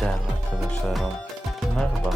Değerli arkadaşlarım, merhaba.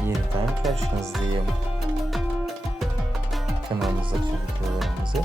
Yeniden karşınızdayım. Kanalımızdaki videolarımızı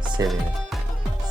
severek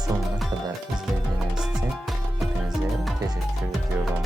sonuna kadar izlediğiniz için hepinize teşekkür ediyorum.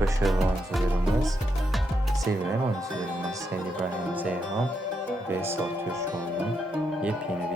Başarılı oyuncularımız, sevilen oyuncularımız Sayın İbrahim Zeyhan ve Sıla Türkoğlu'nun yepyeni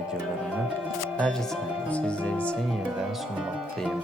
videolarını her zaman sizler için yeniden sunmaktayım.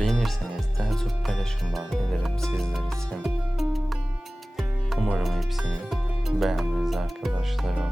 Beğenirseniz daha çok paylaşımlar ederim sizler için. Umarım hepsini beğendiniz arkadaşlarım.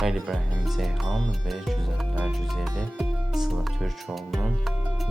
Ali İbrahim Zeyhan ve Güzeller Güzeli Sıla Türkoğlu'nun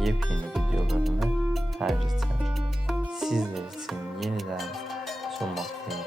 yepyeni videolarını her sizler için yeniden sunmaktayım.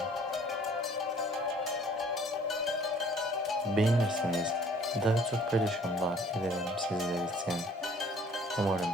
Beğenirseniz daha çok paylaşımlar ederim sizler için. Umarım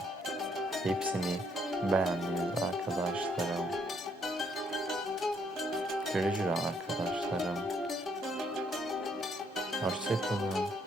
hepsini beğendiniz arkadaşlarım. Güle güle arkadaşlarım. Hoşçakalın.